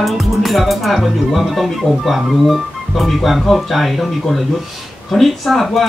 การลงทุนนี่เราก็ทราบกันอยู่ว่ามันต้องมีองค์ความรู้ ต้องมีความเข้าใจต้องมีกลยุทธ์คราวนี้ทราบว่า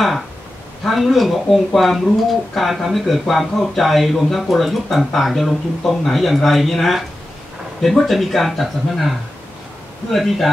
ทั้งเรื่องขององค์ความรู้การทำให้เกิดความเข้าใจรวมทั้งกลยุทธ์ต่าง ๆ จะลงทุนตรงไหนอย่างไรเนี่ยนะเห็นว่าจะมีการจัดสัมมนา เพื่อที่จะ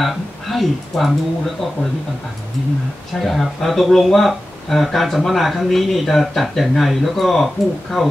ให้ความรู้แล้วก็กลยุทธ์ต่างๆเหล่านี้นะใช่ครับเอ่อตกลงว่าเอ่อการสัมมนาครั้งนี้นี่จะจัดอย่างไงแล้วก็ผู้เข้า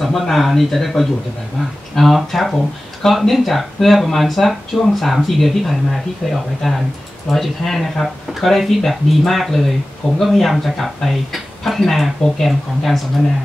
สัมมนานี่จะได้ประโยชน์อย่างไรบ้างอ๋อครับผม ก็เนื่องจากเพื่อประมาณสักช่วง 3-4 เดือนที่ผ่านมาที่เคยออกรายการ 100.5 นะครับ ก็ได้ฟีดแบ็กดีมากเลย ผมก็พยายามจะกลับไปพัฒนาโปรแกรมของการสัมมนา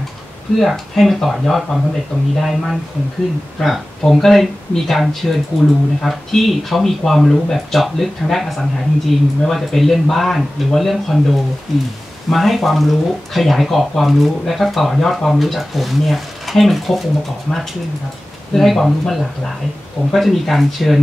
เพื่อให้มันต่อยอดความสำเร็จตรงนี้ได้มั่นคงขึ้น ครับ ผมก็เลยมีการเชิญกูรูนะครับที่เขามีความรู้แบบเจาะลึกทางด้านอสังหาจริงๆ ไม่ว่าจะเป็นเรื่องบ้านหรือว่าเรื่องคอนโด อืม มาให้ความรู้ขยายกรอบความรู้ และก็ต่อยอดความรู้จากผมเนี่ยให้มันครบองค์ประกอบมากขึ้นครับเพื่อให้ความรู้มันหลากหลาย ผมก็จะมีการเชิญ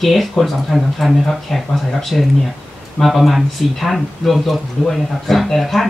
เกสคนสำคัญสำคัญนะครับ แขกมาสายรับเชิญเนี่ยมาประมาณ 4 ท่านรวมตัวผมด้วยนะครับครับ แต่ละท่าน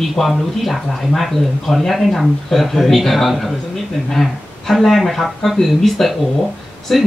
มีความรู้ที่หลากหลายมากเลย ขออนุญาตแนะนำเปิดเผยมีใครบ้างครับเปิดสักนิดหนึ่งนะอ่าท่านแรกนะครับก็คือมิสเตอร์โอซึ่ง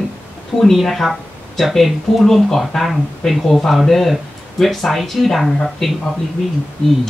ผู้นี้นะครับจะเป็นผู้ร่วมก่อตั้งเป็นโคฟ o u เดอร์เว็บไซต์ชื่อดังนะครับ Think of Living อืม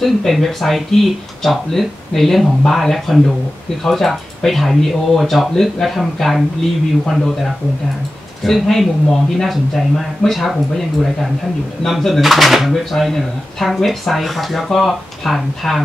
ซึ่งเป็นเว็บไซต์ที่เจาะลึกในเรื่องของบ้านและคอนโด คือเขาจะไปถ่ายวิดีโอเจาะลึกและทำการรีวิวคอนโดแต่ละโครงการครับซึ่งให้มุมมองที่น่าสนใจมาก เมื่อเช้าผมก็ยังดูรายการท่านอยู่เลยนำเสนอผ่านทางเว็บไซต์เนี่ยเหรอฮะทางเว็บไซต์ครับ แล้วก็ผ่านทาง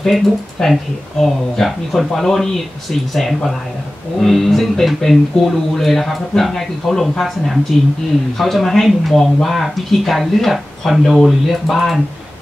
เฟซบุ๊กแฟนเพจอ๋อครับมีคน Follow นี่4ี่แสนกว่าไลน์แล้วครับโอ้อืมซึ่งเป็นเป็นกูรูเลยนะครับ ถ้าพูดครับง่ายๆคือเขาลงภาคสนามจริงอืมเขาจะมาให้มุมมองว่าวิธีการเลือกคอนโดหรือเลือกบ้าน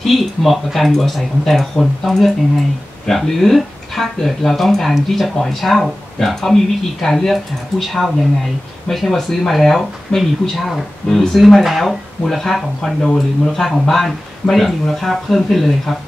ที่เหมาะกับการอยู่อาศัยของแต่ละคนต้องเลือกยังไงครับหรือถ้าเกิดเราต้องการที่จะปล่อยเช่าครับเขามีวิธีการเลือกหาผู้เช่ายังไง ไม่ใช่ว่าซื้อมาแล้วไม่มีผู้เช่าอืมหรือซื้อมาแล้วมูลค่าของคอนโด หรือมูลค่าของบ้าน ไม่ได้ครับมีมูลค่าเพิ่มขึ้นเลยครับ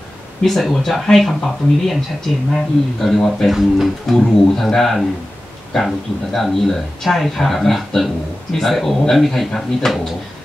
มิสเตอร์โอจะให้คำตอบตรงนี้ได้อย่างชัดเจนมากอืมก็เรียกว่าเป็นกูรูทางด้านการลงทุนทางด้านนี้เลย ใช่ครับนะมิสเตอร์โอมิสเตอร์โอแล้วมีใครอีกครับมิสเตอร์โอ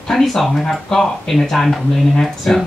ท่านที่สองนะครับก็เป็นอาจารย์ผมเลยนะฮะซึ่ง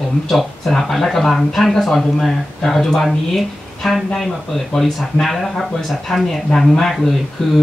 ผมจบสถาปัตย์ลาดกระบัง ท่านก็สอนผมมาแต่ปัจจุบันนี้ท่านได้มาเปิดบริษัทนานแล้วนะครับ บริษัทท่านเนี่ยดังมากเลย คือ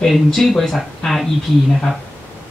เป็นชื่อบริษัท REP นะครับ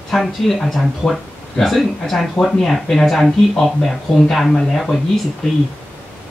ท่านชื่ออาจารย์พจน์ครับซึ่งอาจารย์พจน์เนี่ยเป็นอาจารย์ที่ออกแบบโครงการมาแล้วกว่า 20 ปี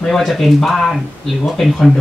ไม่ว่าจะเป็นบ้านหรือว่าเป็นคอนโด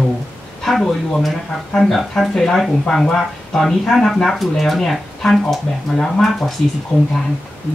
ถ้าโดยรวมแล้วนะครับ ท่านครับท่านเคยเล่าให้ผมฟังว่า ตอนนี้ถ้านับนับดูแล้วเนี่ย ท่านออกแบบมาแล้วมากกว่า 40 โครงการ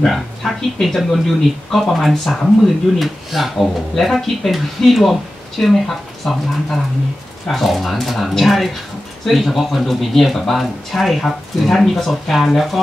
ครับ ถ้าคิดเป็นจำนวนยูนิตก็ประมาณ 30,000 ยูนิตครับโอ้โหและถ้าคิดเป็นที่รวมเชื่อไหมครับ 2 ล้านตารางเมตรครับสองล้านตารางเมตรใช่ครับซึ่ง นี่เฉพาะคอนโดมิเนียมกับบ้าน ใช่ครับ คือมท่านมีประสบการณ์แล้วก็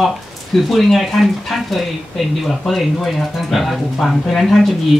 คือพูดง่ายๆท่านท่านเคยเป็น developer เองด้วยนะครับท่านเคยเล่าให้ผมฟัง เพราะฉะนั้นท่านจะมี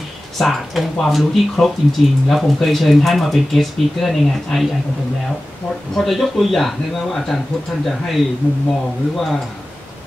ศาสตร์องค์ความรู้ที่ครบจริง ๆ แล้วผมเคยเชิญท่านมาเป็น guest speaker ในงาน REI ของผมแล้ว พอพอจะยกตัวอย่างได้ไหมว่าอาจารย์พจน์ท่านจะให้มุมมองหรือว่า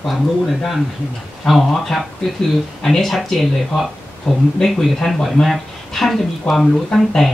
ความรู้ในด้านไหนยังไงอ๋อครับก็คืออันนี้ชัดเจนเลยเพราะผมได้คุยกับท่านบ่อยมาก ท่านจะมีความรู้ตั้งแต่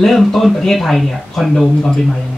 เริ่มต้นประเทศไทยเนี่ยคอนโดมีความเป็นมายังไงอืม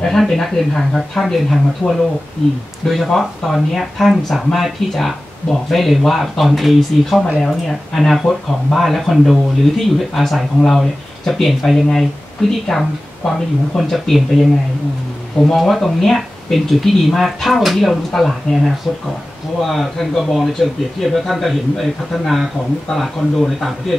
และท่านเป็นนักเดินทางครับ ท่านเดินทางมาทั่วโลกอืมโดยเฉพาะตอนเนี้ยท่านสามารถที่จะบอกได้เลยว่าตอน AEC เข้ามาแล้วเนี่ยอนาคตของบ้านและคอนโด หรือที่อยู่อาศัยของเราเนี่ยจะเปลี่ยนไปยังไง พฤติกรรมความเป็นอยู่ของคนจะเปลี่ยนไปยังไงอืมผมมองว่าตรงเนี้ยเป็นจุดที่ดีมาก ถ้าวันนี้เรารู้ตลาดในอนาคตก่อน เพราะว่าท่านก็มองในเชิงเปรียบเทียบแล้วท่านก็เห็นไอ้พัฒนาของตลาดคอนโดในต่างประเทศ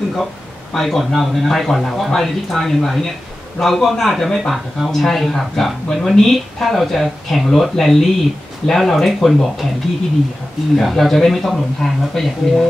ซึ่งเขาไปก่อนเรานะนะไปก่อนเราว่าไปในทิศทางอย่างไรเนี่ย เราก็น่าจะไม่ต่างกับเขาใช่ครับครับ เหมือนวันนี้ถ้าเราจะแข่งรถแรลลี่ แล้วเราได้คนบอกแผนที่ที่ดีครับอืมครับเราจะได้ไม่ต้องหลงทางแล้วประหยัดเวโอ้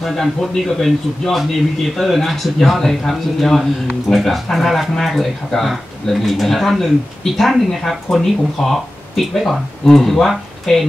ลาอาจารย์พจน์นี่ก็เป็นสุดยอดเนวิเกเตอร์นะ สุดยอดเลยครับ สุดยอดมนะครับท่านน่ารักมากเลยครับก็แล้วมีไหมอีกฮะท่านหนึ่งอีกท่านหนึ่งนะครับ คนนี้ผมขอปิดไว้ก่อนอืมถือว่าเป็น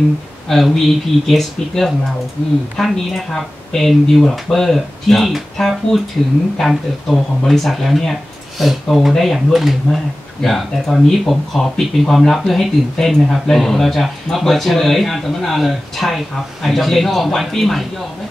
เอ่อ VIP guest speaker ของเราอืมท่านนี้นะครับเป็น developer ที่ถ้าพูดถึงการเติบโตของบริษัทแล้วเนี่ย เติบโตได้อย่างรวดเร็วมาก ครับ แต่ตอนนี้ผมขอปิดเป็นความลับเพื่อให้ตื่นเต้นนะครับ แล้วเดี๋ยวเราจะมาเปิดเฉลยงานสัมมนาเลยใช่ครับ อาจจะเป็นของวันปีใหม่ย่อไหม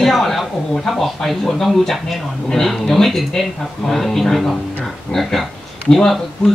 ชื่อย่อแล้วโอ้โหถ้าบอกไปทุกคนต้องรู้จักแน่นอนอันนี้อืมเดี๋ยวไม่ตื่นเต้นครับขอจะปิดไว้ก่อนครับนะครับนี่ว่าผู้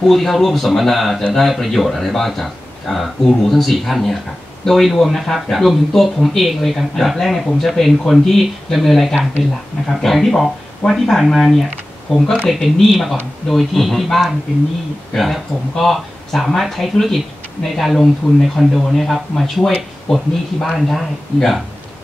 ผู้ที่เข้าร่วมสัมมนาจะได้ประโยชน์อะไรบ้างจากอ่ากูรูทั้งสี่ท่านเนี่ยครับ โดยรวมนะครับครับรวมถึงตัวผมเองเลยกันอันดับแรกเนี่ยผมจะเป็นคนที่ดำเนินรายการเป็นหลักนะครับครับ อย่างที่บอกว่าที่ผ่านมาเนี่ย ผมก็เคยเป็นหนี้มาก่อน โดยที่อือฮึที่บ้านเป็นหนี้ครับ และผมก็สามารถใช้ธุรกิจในการลงทุนในคอนโดเนะครับ มาช่วยปลดหนี้ที่บ้านได้ ครับ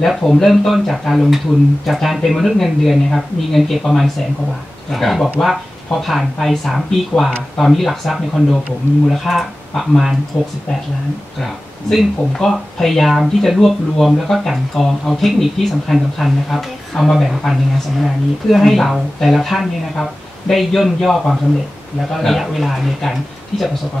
แล้วผมเริ่มต้นจากการลงทุนจากการเป็นมนุษย์เงินเดือนเนะครับ มีเงินเก็บประมาณแสนกว่าบาทครับครับ ที่บอกว่าพอผ่านไป 3 ปีกว่า ตอนนี้หลักทรัพย์ในคอนโดผมมีมูลค่าประมาณ 68 ล้าน ครับซึ่งผมก็พยายามที่จะรวบรวมแล้วก็กลั่นกรองเอาเทคนิคที่สำคัญสคัญๆนะครับ เเอามาแบ่งปันในงานสัมมนานี้เพื่อให้เราแต่ละท่านเนี่ยนะครับ ได้ย่นย่อความสำเร็จ แล้วก็ระยะเวลาในการที่จะประสบควา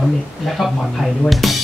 มสำเร็จและก็ปลอดภัยด้วยครับ